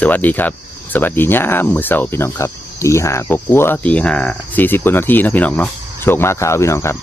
สวัสดีครับ สวัสดีย่ามมือเสาพี่น้องครับตีหากกัวตีหาสี่สิบกว่านาทีนะพี่น้องเนาะโชคมาขาวพี่น้องครับ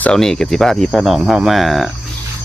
เสาร์นี้กติภาพี่พ่อน้องเข้ามา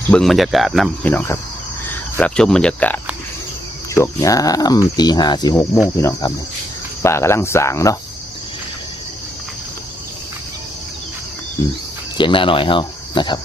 เบิ่งบรรยากาศนํพี่น้องครับรับชมบรรยากาศช่วงย่ามตีหาสี่หกโมงพี่น้องครับป่ากำลังสางเนาะเจียงหน้าหน่อยเฮานะครับ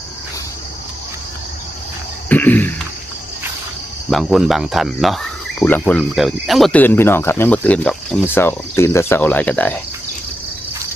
บางคนบางท่านเนาะผู้บางคนก็ยังบ่ตื่นพี่น้องครับยังบ่ตื่นดอกยังบ่เศร้าตื่นแต่เศร้าหลายก็ได้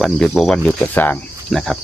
วันหยุดบ่วันหยุดก็สร้างนะครับ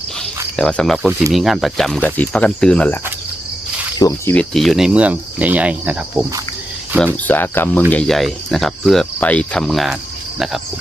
แต่ว่าสำหรับคนที่มีงานประจำก็สิพากันตื่นนั่นแหละช่วงชีวิตที่อยู่ในเมืองใหญ่ๆนะครับ ผมเมืองอุตสาหกรรมเมืองใหญ่ ๆ นะครับ เพื่อไปทำงานนะครับผม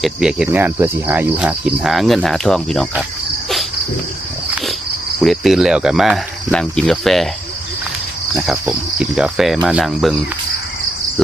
เฮ็ดเวียกเฮ็ดงานเพื่อสิหาอยู่หากินหาเงินหาทองพี่น้องครับผู้ใดตื่นแล้วก็มานั่งกินกาแฟ นะครับ ผมกินกาแฟมานั่งเบิง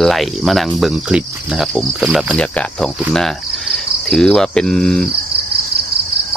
ไหลมานั่งเบิงคลิปนะครับ ผมสำหรับบรรยากาศท้องทุ่งนาถือว่าเป็น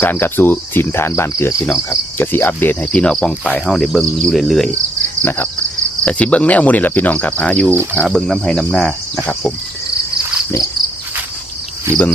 การกลับสู่ถิ่นฐานบ้านเกิดพี่น้องครับจะสิอัปเดตให้พี่น้องป้องปลาเฮาได้เบิงอยู่เรื่อยๆนะครับแต่สิเบิงแนวมูนี่แหละพี่น้องครับหาอยู่หาเบิงน้ำไห้น้ำหน้านะครับ ผมนี่มีเบิง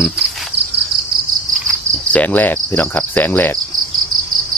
แสงแรกพี่น้องครับ แสงแรก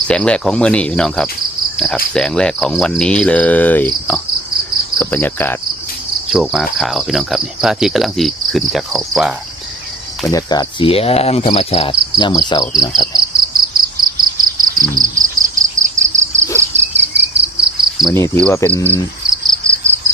แสงแรกของเมื่อนี้พี่น้องครับ นะครับ แสงแรกของวันนี้เลยเนาะกับบรรยากาศโชคมาขาวพี่น้องครับนี่พระอาทิตย์กำลังสีขึ้นจากขอบฟ้า บรรยากาศเสียงธรรมชาติย่ามมือเสาพี่น้องครับอืมมือนี้ถือว่าเป็น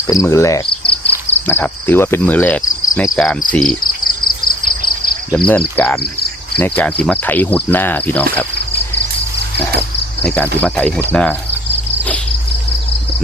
เป็นมือแรกนะครับ ถือว่าเป็นมือแรกในการสีดำเนินการในการสีมาไถหุดหน้าพี่น้องครับนะครับ ในการที่มาไถหุดหน้า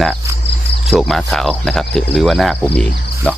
นะโชคมาขาวนะครับหรือว่าหน้าผมเองเนาะ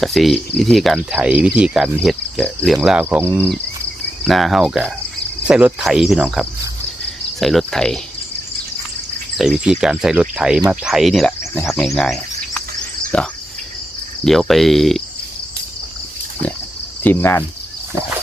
ก็สิวิธีการไถวิธีการเห็ดเรื่องเล่าของหน้าเฮ้ากะใส่รถไถพี่น้องครับ ใส่รถไถ ใส่วิธีการใส่รถไถมาไถนี่แหละนะครับง่ายๆเนาะเดี๋ยวไปเนี่ยทีมงานนะครับ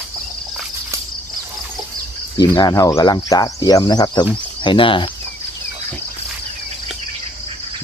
ทีมงานเขากำลังจัดเตรียมนะครับผมให้หน้า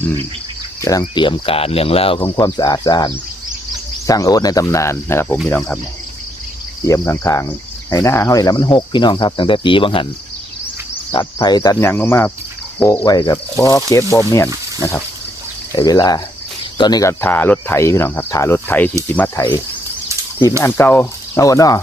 อืมกำลังเตรียมการเรื่องเล่าของความสะอาดสะอาดสร้างโอ๊ตในตำนานนะครับ ผมพี่น้องครับเนี่ยเตรียมข้างๆให้หน้าเขาเลยแหละมันหกพี่น้องครับตั้งแต่ปีบางหันตัดไผ่ตัดหยังลงมาโปะไว้กับบ่อเก็บบ่อเมียนนะครับใช้เวลา ตอนนี้ก็ถารถไถพี่น้องครับถารถไถที่สิมาไถทีมงานเก่าเอาวะเนาะ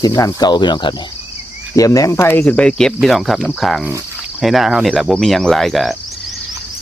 ทีมงานเก่าพี่น้องครับเนี่ยเตรียมแหนงไผ่ขึ้นไปเก็บพี่น้องครับ น้ำขังให้หน้าเฮานี่แหละบ่มียังหลายก็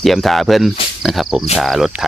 เตรียมถาเพิ่อนนะครับ ผมถารถไถ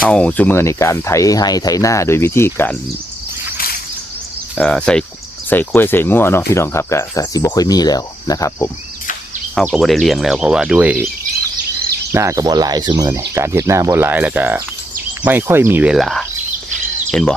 เอาซุมือในการไถให้ไถหน้าโดยวิธีการเอ่อใส่ใส่กล้วยใส่งัวเนาะพี่น้องครับก็ก็สิบ่ค่อยมีแล้วนะครับ ผมเฮาก็บ่ได้เลี้ยงแล้ว เพราะว่าด้วยหน้าก็บ่หลายซุมือนี่การเฮ็ดหน้าบ่หลายแล้วก็ไม่ค่อยมีเวลา เห็นบ่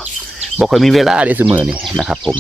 บ่ค่อยมีเวลาได้ซุมือนี่นะครับ ผม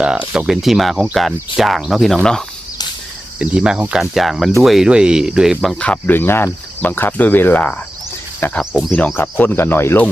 ก็ต้องเป็นที่มาของการจ้างเนาะพี่น้องเนาะ เป็นที่มาของการจ้างมันด้วยด้วยด้วยบังคับด้วยงาน บังคับด้วยเวลานะครับ ผมพี่น้องครับคนกันหน่อยลง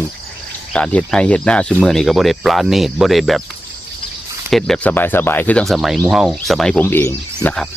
การเฮ็ดให้เฮ็ดหน้าซุมือนี่ก็บ่ได้ปลาเนตบ่ได้แบบเฮ็ดแบบสบายๆคือตั้งสมัยมูเฮาสมัยผมเองนะครับ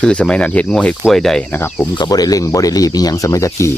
คือสมัยนั้นเฮ็ดงัวเฮ็ดกล้วยได้นะครับ ผมก็บ่ได้เร่งบ่ได้รีบอีหยังสมัยตะกี้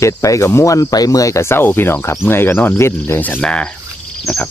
เฮ็ดไปก็ม่วนไปเมื่อยก็เศร้าพี่น้องครับเมื่อยก็นอนเว้นเลยสันนานะครับ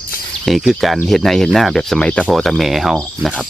นี่คือการเห็ดในเห็ดหน้าแบบสมัยตะโพตะแม่เฮานะครับ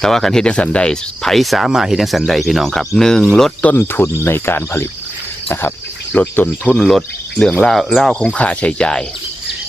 แต่ว่าการเห็ดยังสันใดไผสามารถเห็ดยังสันใดพี่น้องครับหนึ่งลดต้นทุนในการผลิตนะครับลดต้นทุนลดเรื่องเล่าเล่าของค่าใช้จ่าย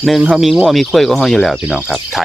หนึ่งเขามีง้วมีข้ยก็เฮาอยู่แล้วพี่น้องครับ ไถ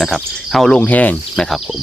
นะครับเฮาลงแห้งนะครับ ผม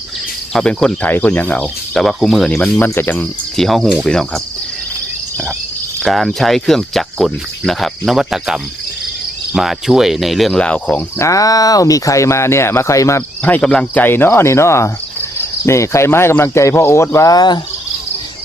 เขาเป็นคนไถคนยังเอาแต่ว่าคู่มือนี่มันมันก็ยังที่เฮาหูพี่น้องครับนะครับ การใช้เครื่องจักรกลนะครับ นวัตกรรมมาช่วยในเรื่องราวของอ้าวมีใครมาเนี่ย มาใครมาให้กำลังใจเนาะนี่เนาะ นี่ใครมาให้กำลังใจพ่อโอ๊ตวะ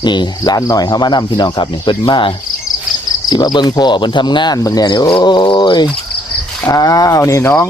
นี่ร้านหน่อยเขามานำพี่น้องครับนี่เพิ่นมาสิมาเบิ่งพ่อเพิ่นทำงานเบิ่งเนี่ยนี่โอ้ยอ้าวนี่น้อง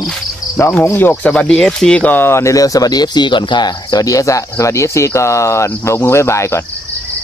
น้องหงหยกสวัสดีเอฟซีก่อนเร็วสวัสดีเอฟซีก่อนค่ะ สวัสดีเอสสวัสดีเอฟซีก่อนบอกมือบ๊ายบายก่อน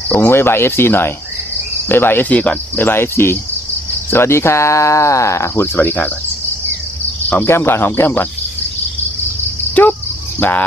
บอกมือบ๊ายบายเอฟซีหน่อยบ๊ายบายเอฟซีก่อนบ๊ายบายเอฟซีสวัสดีค่ะพูดสวัสดีค่ะก่อนหอมแก้มก่อนหอมแก้มก่อนจุ๊บได้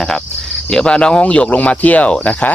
นะครับ เดี๋ยวพาน้องหงหยกลงมาเที่ยวนะคะ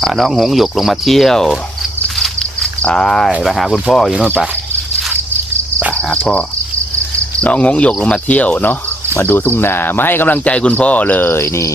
พาน้องหงหยกลงมาเที่ยวไปไปหาคุณพ่ออยู่นู่นไปไปหาพ่อ น้องงงหยกลงมาเที่ยวเนาะมาดูทุ่งนามาให้กำลังใจคุณพ่อเลยนี่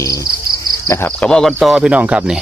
นะครับก็บอกกันต่อพี่น้องครับนี่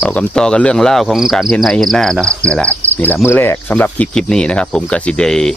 บอกกันต่อกันเรื่องเล่าของการเห็นไฮเห็นหน้าเนาะนี่แหละนี่แหละมือแรกสำหรับคลิปคลิปนี้นะครับ ผมกสิเดย์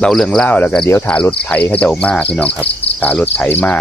เราเรื่องเล่าแล้วก็เดี๋ยวถ่ารถไถเขาจะเอามาพี่น้องครับถ่ารถไถมา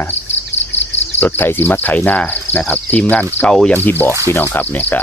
รถไถสีมัดไถหน้านะครับ ทีมงานเก่าอย่างที่บอกพี่น้องครับเนี่ยก็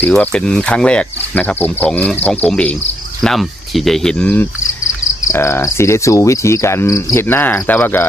ถือว่าเป็นครั้งแรกนะครับ ผมของของผมเองนำที่จะเห็นเอ่อสีเดซูวิธีการเห็นหน้า แต่ว่าก็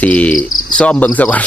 สีซ่อมเบิงซะก่อน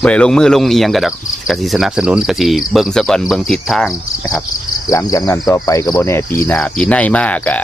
ไม่ลงมือลงเอียงกระดักกสีสนับสนุนกสีเบิงซะก่อนเบิงทิศทางนะครับ หลังจากนั้นต่อไปก็บแน่ปีหน้าปีในมากอะ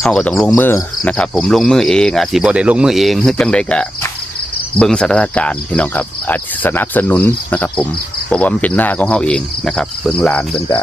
เขาก็ต้องลงมือนะครับ ผมลงมือเองอาจสิบ่ได้ลงมือเองหรือจังใดกะ เบิ่งสถานการณ์พี่น้องครับ อาจสนับสนุนนะครับ ผมเพราะว่ามันเป็นหน้าของเขาเองนะครับ เบิ่งลานเบิ่งกะ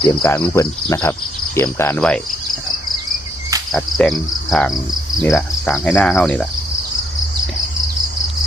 เตรียมการของเพิ่อนนะครับ เตรียมการไว้นะครับตัดแต่งทางนี่แหละทางให้หน้าเขานี่แหละ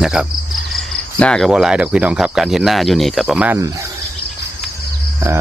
นะครับ หน้ากับบ่หลายดอกพี่น้องครับ การเห็นหน้าอยู่นี่กับประมาณ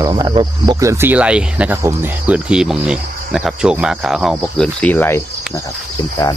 ประมาณบ่เกินสี่ไร่นะครับ ผมเนี่ยพื้นที่มองนี้นะครับ โชคมาขาวเฮาบ่เกินสี่ไร่นะครับเป็นการ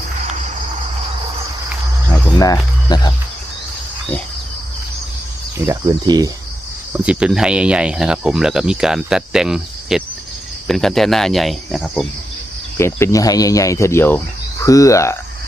ให้ตรงหน้านะครับนี่นี่แหละพื้นที่มันจะเป็นไฮใหญ่ๆนะครับ ผมแล้วก็มีการตัดแต่งเห็ดเป็นคันแท่หน้าใหญ่นะครับ ผมเป็นเป็นไฮใหญ่ๆเท่าเดียว เพื่อ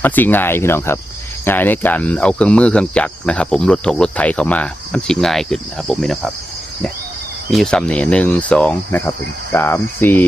มันสิง่ายพี่น้องครับง่ายในการเอาเครื่องมือเครื่องจักรนะครับ ผมรถถกรถไถเข้ามา มันสิง่ายขึ้นนะครับ ผมนี่นะครับ เนี่ยมีอยู่ซ้ำเนี่ยหนึ่งสองนะครับ ผมสามสี่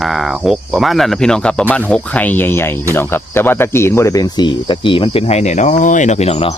อ่าหกประมาณนั้นนะพี่น้องครับประมาณหกไฮใหญ่ๆพี่น้องครับแต่ว่าตะกี้มันบ่ได้เป็นสี่ตะกี้มันเป็นไฮเนี่ยน้อยเนาะพี่น้องเนาะ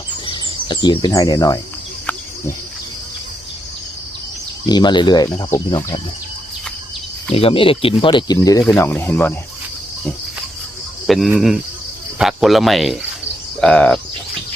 ตะกี้มันเป็นไฮเนี่ยน้อยนี่มีมาเรื่อยๆนะครับ ผมพี่น้องครับนี่ก็ไม่ได้กินเพราะได้กินเดี๋ยวได้พี่น้องเนี่ยเห็นบ่เนี่ยเป็นผักผลไม้เอ่อ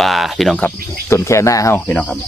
ปลาพี่น้องครับต้นแค่หน้าเฮาพี่น้องครับ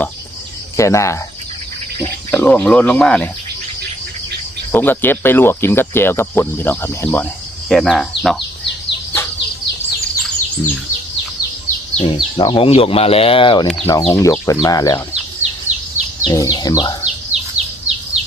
บ่แค่หน้านี่ก็ล่วงโลนลงมาเนี่ย ผมก็เก็บไปลวกกินกับแจวกับป่นพี่น้องครับเห็นบ่เนี่ยแค่หน้าเนาะอืมนี่น้องหงหยกมาแล้วนี่น้องหงหยกเป็นมาแล้วนี่นี่เห็นบ่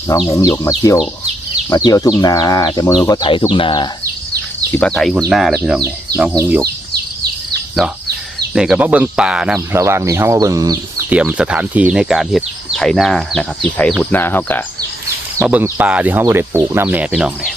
น้องหงหยกมาเที่ยว มาเที่ยวทุ่งนาจะมือก็ไถทุ่งนาที่มาไถหุ่นหน้าแล้วพี่น้องเนี่ยน้องหงหยกเนาะนี่ก็มาเบิ่งป่านะระหว่างนี่เขามาเบิ่งเตรียมสถานที่ในการเฮ็ดไถหน้านะครับ ที่ไถหุ่นหน้าเขากะ มาเบิ่งปลาที่เขาบ่ได้ปลูกน้ำแหน่พี่น้องเนี่ย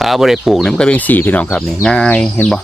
ปลาบ่ได้ปลูกเนี่ยมันก็เป็นสี่พี่น้องครับนี่ง่ายเห็นบ่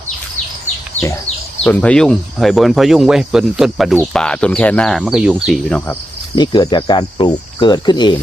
เนี่ยต้นพยุงเฮ้ยบนพยุงเว้ยเป็นต้นประดู่ป่าต้นแค่หน้ามันก็ยุงสี่พี่น้องครับ นี่เกิดจากการปลูกเกิดขึ้นเอง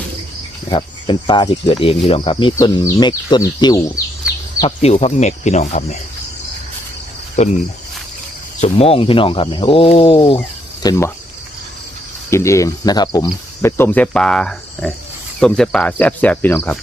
นะครับ เป็นปลาที่เกิดเองพี่น้องครับ มีต้นเม็กต้นติ้วพักติ้วพักเม็กพี่น้องครับเนี่ยต้นสมโมงพี่น้องครับเนี่ยโอ้เห็นบ่กินเองนะครับ ผมไปต้มใส่ปลา เอ้ยต้มแซ่บปลาแซ่บๆพี่น้องครับ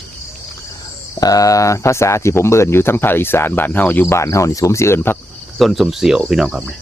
ภาษาที่ผมเบิ่นอยู่ทั้งภาคอีสานบ้านเฮาอยู่บ้านเฮานี่ผมสิเอิ้นพักต้นสมเสียวพี่น้องครับนี่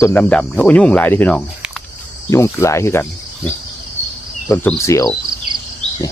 ต้นดำๆโอ้ยุ่งหลายด้พี่น้อง ยุ่งหลายคือกันนี่ต้นสมเสียวนี่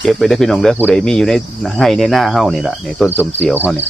เก็บไปได้พี่น้องเด้อผู้ใดมีอยู่ในให้ในหน้าเฮานี่แหละนี่ต้นสมเสียวเฮานี่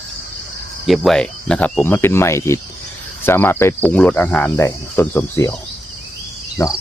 เก็บไว้นะครับ ผมมันเป็นไม้ที่สามารถไปปรุงรสอาหารได้ต้นสมเสียวเนาะ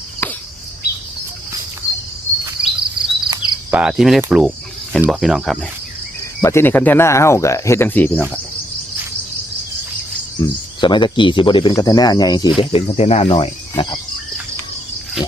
ป่าที่ไม่ได้ปลูก เห็นบอกพี่น้องครับเนี่ยบัดที่นี่คันแทน่าเฮากับเฮ็ดจังสี่พี่น้องครับอืมสมัยตะกี้สิบ่ได้เป็นคันแทน่าใหญ่จังสี่เด้เป็นคันแทน่าหน่อยนะครับเนี่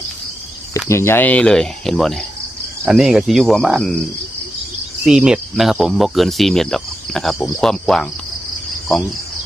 เป็นใหญ่ๆเลย เห็นบ่เนี่ยอันนี้ก็สิอยู่ประมาณสี่เมตรนะครับ ผมบ่เกินสี่เมตรดอกนะครับ ผมความกว้างของ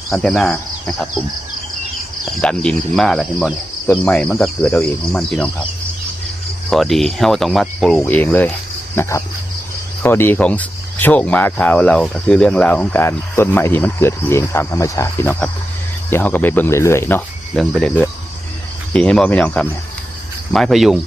คันแทน่านะครับ ผม ดันดินขึ้นมาแล้วเห็นบ่เนี่ยต้นไม้มันก็เกิดเอาเองของมันพี่น้องครับข้อดีเฮาต้องมาปลูกเองเลย นะครับ ข้อดีของโชคหมาขาวเราก็คือเรื่องราวของการต้นไม้ที่มันเกิดเองตามธรรมชาติพี่น้องครับ เดี๋ยวเฮาก็ไปเบิ่งเรื่อยๆเนาะเรื่องไปเรื่อยๆพี่เห็นบ่พี่น้องครับเนี่ยไม้พยุง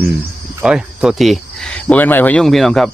อืมโอ้ยโทษทีบ่เป็นไม้พยุงพี่น้องครับ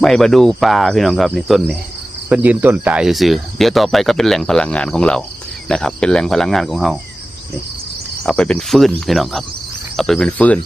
ไม้ประดูปลาพี่น้องครับนี่ต้นนี่เพิ่นยืนต้นตายซื่อเดี๋ยวต่อไปก็เป็นแหล่งพลังงานของเรานะครับ เป็นแหล่งพลังงานของเฮานี่เอาไปเป็นฟืนพี่น้องครับ เอาไปเป็นฟืน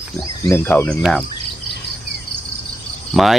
หนึ่งเข่าหนึ่งน้ำ ไม้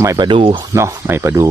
ไม้ประดูเนาะไม้ประดู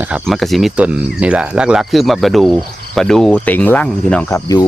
นะครับมันก็สิมีต้นนี่แหละลักๆคือมาประดูประดูเต็งลั่งพี่น้องครับ อยู่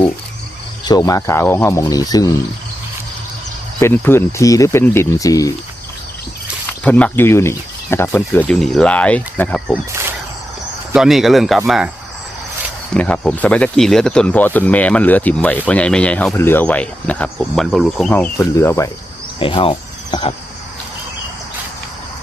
โชคม้าขาวของเฮาหมองนี้ซึ่ง เป็นพื้นที่หรือเป็นดินสีเพิ่นมักอยู่อยู่นี่นะครับเพิ่นเกิดอยู่นี่หลายนะครับ ผม ตอนนี้ก็เริ่มกลับมานะครับผมสมัยตะกี้เหลือแต่ต้นพอต้นแม่มันเหลือถิ่มไหวเพราะใหญ่ไม่ใหญ่เฮาเพิ่นเหลือไหวนะครับ ผมบรรพบุรุษของเฮาเพิ่นเหลือไหวให้เฮา นะครับ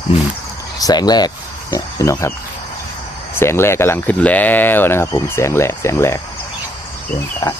อืม แสงแรก เนี่ยพี่น้องครับ แสงแรกกำลังขึ้นแล้วนะครับ ผมแสงแรกแสงแรกแสงอะ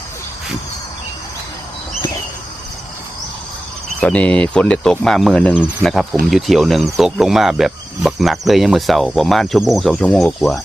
ตอนนี้ฝนเด็ดตกมาเมื่อหนึ่งนะครับ ผมอยู่เที่ยวหนึ่งตกลงมาแบบบักหนักเลยยังมือเสาประมาณชั่วโมงสองชั่วโมงกว่า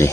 นี่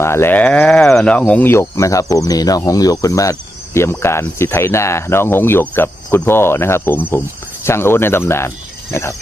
มาแล้วน้องหงหยกนะครับ ผมนี่น้องหงหยกคุณมาเตรียมการสิไถหน้า น้องหงหยกกับคุณพ่อนะครับ ผมผม ช่างโอ๊ตในตำนานนะครับ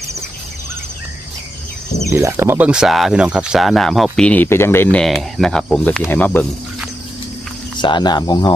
นี่แหละก็มาเบิ่งสาพี่น้องครับ สาน้ำเฮาปีนี้เป็นยังไงแน่นะครับ ผมก็สิให้มาเบิ่งสาน้ำของเฮา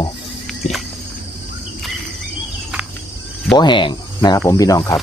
บ่แห้งนะครับ ผมพี่น้องครับ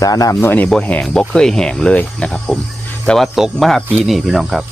สาน้ำน้อยนี่บ่แห้งบ่เคยแห้งเลยนะครับ ผม แต่ว่าตกมาปีนี้พี่น้องครับ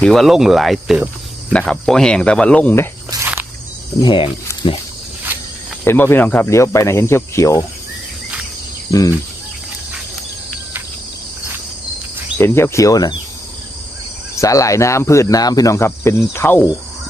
ถือว่าล่งหลายเติบนะครับบ่แห้งแต่ว่าล่งเด้มันแห้งนี่เห็นบ่พี่น้องครับเลี้ยวไปนะเห็นเขียวเขียว อืม เห็นเขียวเขียวนะสาหร่ายน้ำพืชน้ำพี่น้องครับ เป็นเท่า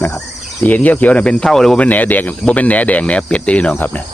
นะครับที่เห็นเขียวเขียวๆน่ะเป็นเท่าเลยว่าเป็นแหนแดงว่าเป็นแหนแดงแหนเป็ดเด้อพี่น้องครับเนี่ย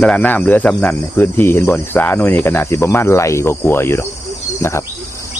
นราน้ำเหลือซ้ำนันพื้นที่เห็นบ่นี่สาหน่วยนี่ขนาดสิประมาณไหลก็กลัวอยู่หรอกนะครับ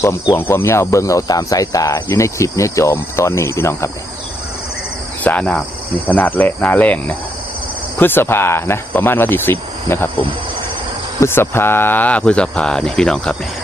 ความกวางความยาวเบิ่งเอาตามสายตา อยู่ในคลิปเนี่ยจอมตอนนี้พี่น้องครับเนี่ยสาน้ำนี่ขนาดและนาแรงนะพฤษภานะ ประมาณวันที่สิบนะครับผม พฤษภาพฤษภาเนี่ยพี่น้องครับเนี่ย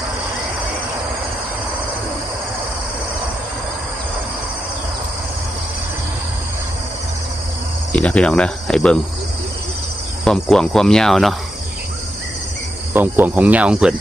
นี่นะพี่น้องนะให้เบิงความกว้างความยาวเนาะความกว้างของยาวของเพื่อน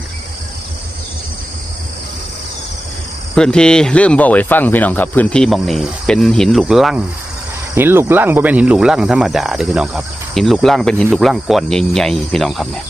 พื้นที่เริ่มบ่ไว้ฟังพี่น้องครับ พื้นที่หมองนี้เป็นหินหลุกลั่งหินหลุกลั่งบ่เป็นหินหลุกลั่งธรรมดาเด้พี่น้องครับหินหลุกลั่งเป็นหินหลุกลั่งก้อนใหญ่ๆพี่น้องครับเนี่ย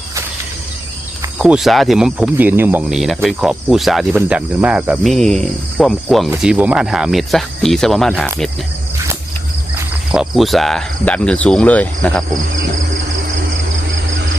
คู่สาที่ผมผมยืนอยู่มองนี้นะเป็นขอบคู่สาที่เพิ่นดันขึ้นมากกับมีความกว้างก็สิประมาณหาเมตรซะตีซะประมาณหาเมตรเนี่ยขอบผู้สาดันขึ้นสูงเลยนะครับ ผม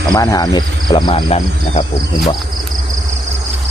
ประมาณหาเมตรประมาณนั้นนะครับ ผมเห็นบ่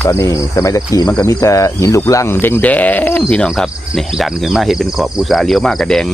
ตอนนี้สมัยตะกี้มันก็มีแต่หินลูกลังแดงๆพี่น้องครับนี่ดันขึ้นมาเห็นเป็นขอบผู้สาเลี้ยวมากกระแดง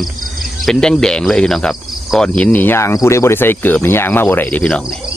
เป็นแดงๆเลยพี่น้องครับก้อนหินนี่ยางผู้ได้บริใส่เกิบนี่ยางมาบ่ได้เด้พี่น้องนี่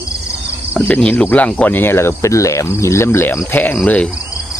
มันเป็นหินหลูกลังก้อนใหญ่ๆแล้วก็เป็นแหลมหินแหลมแท่งเลย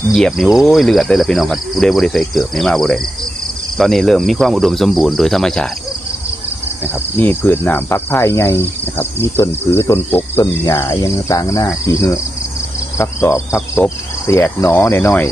เหยียบนี่โอ้ยเลือดเลยล่ะพี่น้องครับผู้ได้บริใส่เกิบนี่มาบ่ได้ตอนนี้เริ่มมีความอุดมสมบูรณ์โดยธรรมชาตินะครับมีพืชน้ำพักผ้ายใหญ่นะครับมีต้นผือต้นปกต้นหญ้าอยังต่างหน้าขี้เหือพักตอบพักตบแตกหนอหน่น้อย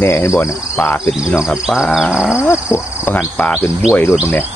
แน่ๆให้บอลปลาขึ้นพี่น้องครับปลาโอ้บางหันปลาขึ้นบ้วยโด้วยตรงเนี้ยเนี่ย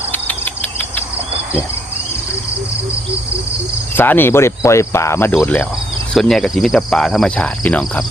านี่บ่ได้ปล่อยป่ามาโดดแล้ว ส่วนใหญ่ก็สิมีแต่ป่าธรรมชาติพี่น้องครับ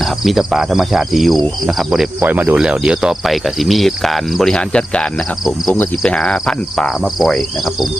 นะครับมีแต่ป่าธรรมชาติที่อยู่นะครับบริปล่อยมาโดนแล้ว เดี๋ยวต่อไปก็สิมีการบริหารจัดการนะครับ ผมผมก็สิไปหาพันธุ์ป่ามาปล่อยนะครับ ผม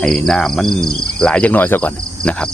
ให้น้ำมันหลายจังน้อยซะก่อนนะครับ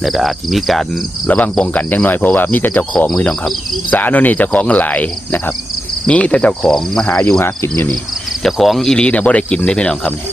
แล้วก็อาจจะมีการระวังป้องกันจังน้อยเพราะว่ามีแต่เจ้าของพี่น้องครับ สารโน่นนี่เจ้าของหลายนะครับ มีแต่เจ้าของมาหาอยู่หากินอยู่นี่เจ้าของอีลีเนี่ยบ่ได้กินเลยพี่น้องครับเนี่ย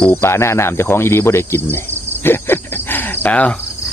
ปูปลาหน้าน้ำเจ้าของอีหลีบ่ได้กินเลยเอา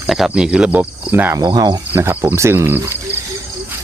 นะครับ นี่คือระบบน้ำของเฮานะครับ ผมซึ่ง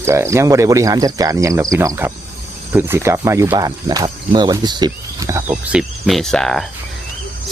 ก็ยังบริบริหารจัดการอหย่างดอกพี่น้องครับเพึ่งสิกลับมาอยู่บ้านนะครับ เมื่อวันที่สิบนะครับผมสิบเมษา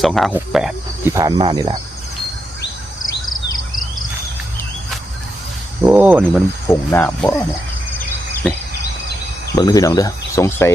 สองห้าหกแปดที่ผ่านมานี่แหละ โอ้ นี่มันผงน้ำบ่เนี่ยนี่เบิ่งนี่พี่น้องเด้อสงสัย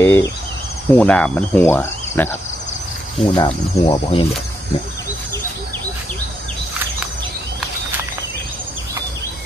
หูน้ำมันหัวนะครับ หูน้ำมันหัวบ่ยังเด็กนี่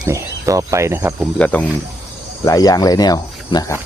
นี่ต่อไปนะครับ ผมก็ต้องหลายอย่างหลายแนวนะครับ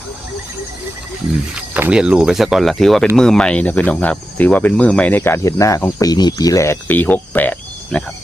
อืมต้องเรียนรู้ไปซะก่อนละถือว่าเป็นมือใหม่นะพี่น้องครับ ถือว่าเป็นมือใหม่ในการเห็นหน้าของปีนี้ปีแรกปีหกแปดนะครับ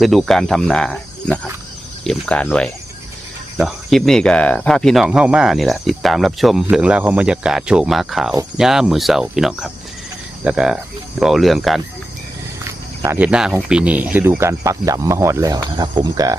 ฤดูการทำนานะครับเตรียมการไว้เนาะคลิปนี้ก็พาพี่น้องเข้ามานี่แหละติดตามรับชมเรื่องราวของบรรยากาศโชคม้าขาวย่ามมือเสาพี่น้องครับ แล้วก็เอาเรื่องการการเห็นหน้าของปีนี้ฤดูการปักดำมาหอดแล้วนะครับ ผมก็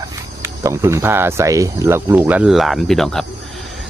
ต้องพึ่งผ้าอาศัยลูกและหลานพี่น้องครับ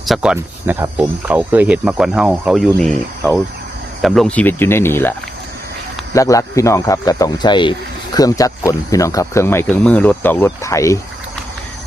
สะก่อนนะครับ ผมเขาเคยเห็ดมาก่อนเฮาเขาอยู่นี่ เขาดำรงชีวิตอยู่ในนี่แหละลักๆพี่น้องครับก็ต้องใช้เครื่องจักรกลพี่น้องครับ เครื่องไม้เครื่องมือรถตอกรถไถ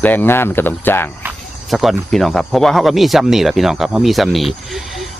แรงงานก็ต้องจ้างสะก่อนพี่น้องครับเพราะว่าเขาก็มีซ้ำนี่แหละพี่น้องครับเขามีซ้ำนี่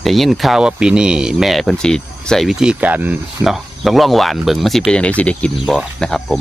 แต่ยินข่าวว่าปีนี้แม่เพิ่นสิใส่วิธีการเนาะต้องล่องหวานเบิ่งมันสิเป็นยังไงสิได้กินบ่นะครับ ผม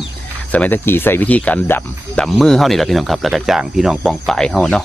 สมัยตะกี้ใส่วิธีการดำดำมือเฮานี่แหละพี่น้องครับแล้วก็จ้างพี่น้องปองปลายเฮาเนาะ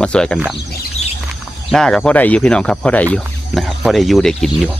มาช่วยกันดำนี่หน้ากับพ่อได้อยู่พี่น้องครับพ่อได้อยู่นะครับพ่อได้อยู่ได้กินอยู่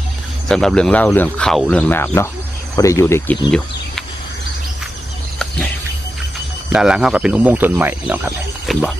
สำหรับเรื่องเล่าเรื่องเข่าเรื่องน้ำเนาะพ่อได้อยู่ได้กินอยู่ด้านหลังเขาก็เป็นอุโมงค์ต้นใหม่พี่น้องครับ เป็นบ่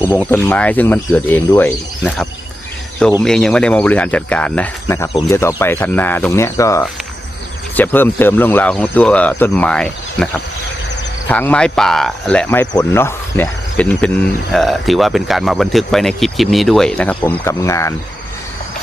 อุโมงค์ต้นไม้ซึ่งมันเกิดเองด้วยนะครับ ตัวผมเองยังไม่ได้มาบริหารจัดการนะนะครับ ผมจะต่อไปคันนาตรงเนี้ยก็จะเพิ่มเติมเรื่องราวของตัวต้นไม้นะครับทั้งไม้ป่าและไม้ผลเนาะเนี่ยเป็นเป็นถือว่าเป็นการมาบันทึกไปในคลิปคลิปนี้ด้วยนะครับ ผมกับงาน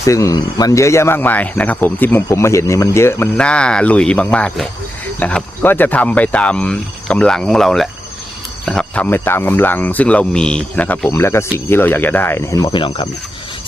ซึ่งมันเยอะแยะมากมายนะครับ ผมที่ผมผมมาเห็นนี่มันเยอะมันน่าลุยมากๆเลยนะครับ ก็จะทำไปตามกำลังของเราแหละนะครับทำไปตามกำลังซึ่งเรามีนะครับ ผมแล้วก็สิ่งที่เราอยากจะได้เห็นบอพี่น้องครับ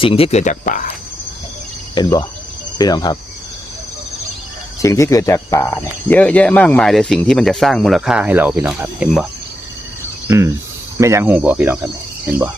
สิ่งที่เกิดจากป่า เห็นบอพี่น้องครับ สิ่งที่เกิดจากป่าเนี่ยเยอะแยะมากมายเลยสิ่งที่มันจะสร้างมูลค่าให้เราพี่น้องครับ เห็นบออืมไม่ยังหูบอพี่น้องครับเห็นบอ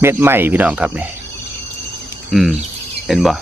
เม็ดไหมพี่น้องครับเนี่ยอืม เห็นบอ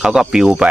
เขาก็ปิวไป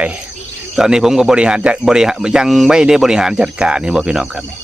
ตอนนี้ผมก็บริหารจัดบริหารยังไม่ได้บริหารจัดการเห็นบอพี่น้องครับเนี่ย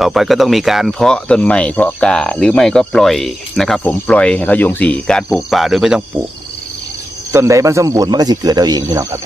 ต่อไปก็ต้องมีการเพาะต้นไม้เพาะกาหรือไม่ก็ปล่อยนะครับ ผมปล่อยให้เขาโยงสี่การปลูกป่าโดยไม่ต้องปลูก ต้นใดมันสมบูรณ์มันก็สิเกิดเอาเองพี่น้องครับ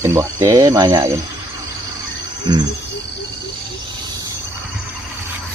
เห็นบ่เจ๊มาใหญ่เลยอืม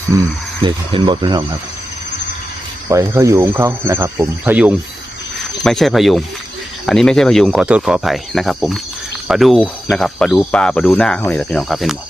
อืมเด็กเห็นบ่พี่น้องครับ ปล่อยให้เขาอยู่ของเขานะครับ ผมพยุงไม่ใช่พยุงอันนี้ไม่ใช่พยุงขอโทษขออภัยนะครับ ผมปลาดูนะครับปลาดูปลาปลาดูหน้าเขานี่แหละพี่น้องครับเห็นบ่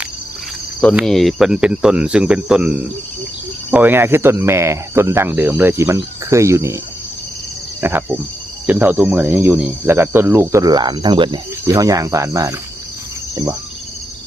ต้นนี้เป็นเป็นต้นซึ่งเป็นต้นเอาง่ายๆคือต้นแม่ต้นดั้งเดิมเลยที่มันเคยอยู่นี่นะครับ ผมจนเท่าตัวมือเนี่ยังอยู่นี่ แล้วก็ต้นลูกต้นหลานทั้งเบิดเนี่ยที่เขายางผ่านมาเห็นบ่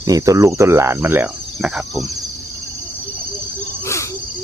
นี่ต้นลูกต้นหลานมันแล้วนะครับ ผม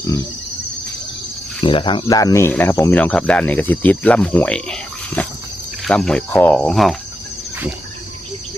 อืมนี่แหละทั้งด้านนี้นะครับ ผมพี่น้องครับด้านนี้ก็สิติดล่ำห่วยนะล่ำห่วยคอของเขา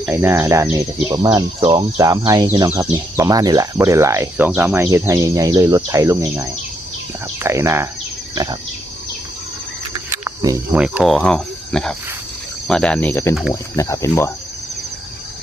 ไอ้หน้าด้านนี้ก็สิประมาณสองสามไฮพี่น้องครับนี่ประมาณนี่แหละบ่ได้หลายสองสามไฮเฮ็ดให้ใหญ่ๆเลยรถไถลงง่ายๆนะครับไถหน้านะครับ นี่ห่วยคอเฮานะครับ มาด้านนี้ก็เป็นห่วยนะครับ เป็นบ่อ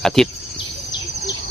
อาทิตย์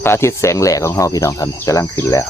พระอาทิตย์แสงแหลกของเฮาพี่น้องครับกำลังขึ้นแล้ว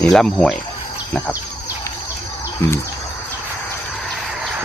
นี่ลำห่วยนะครับ อืม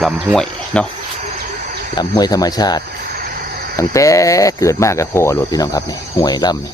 ลำห้วยเนาะลำห้วยธรรมชาติ ตั้งแต่เกิดมากกับพ่อหลดพี่น้องครับนี่ห้วยลำนี่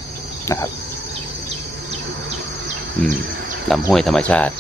นะครับ อืมลำห้วยธรรมชาติ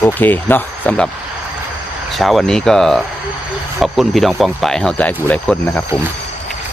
โอเคเนาะสำหรับเช้าวันนี้ก็ขอบคุณพี่น้องปองป่ายเฮาใจกูหลายคนนะครับ ผม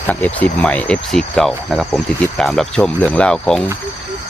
ทั้ง FC ใหม่ FC เก่านะครับ ผมที่ติดตามรับชมเรื่องเล่าของ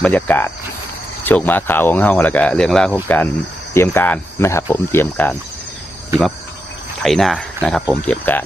บรรยากาศ โชคหมาขาวของเฮาแล้วก็เรื่องเล่าวของการเตรียมการนะครับ ผมเตรียมการที่มาไถนานะครับ ผมเตรียมการ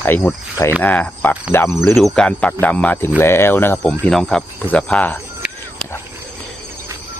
ไถหุดไถนาปักดำฤดูการปักดำมาถึงแล้วนะครับ ผมพี่น้องครับพฤษภา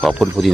ขอบคุณผู้ที่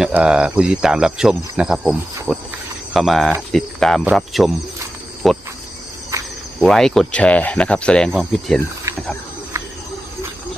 ผู้ที่ตามรับชมนะครับ ผมกดเข้ามาติดตามรับชมกดไลค์กดแชร์นะครับ แสดงความคิดเห็นนะครับ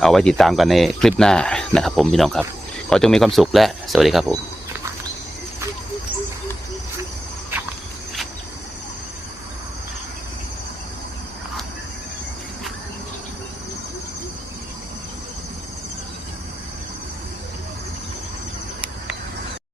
เอาไว้ติดตามกันในคลิปหน้านะครับ ผมพี่น้องครับ อจงมีความสุขและสวัสดีครับผม